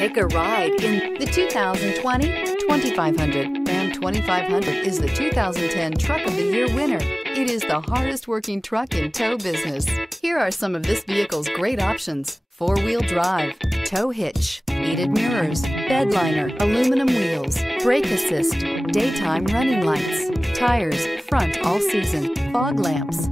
Take a ride in the 2020 2500. Ram 2500 is the 2010 Truck of the Year winner. It is the hardest working truck in tow business. Here are some of this vehicle's great options. Four-wheel drive, tow hitch, heated mirrors, bed liner, aluminum wheels, brake assist, daytime running lights, tires, front all season, fog lamps,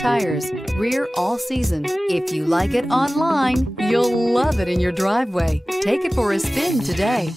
tires, rear all season. If you like it online, you'll love it in your driveway. Take it for a spin today.